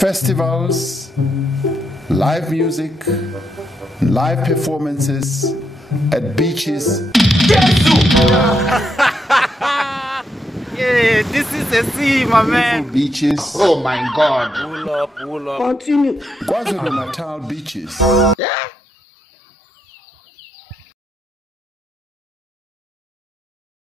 festivals, live music, live performances at beaches. Yeah, this is a sea, my man. Beaches. Oh my God. Pull up, pull up. Continue. KwaZulu Natal beaches. Yeah?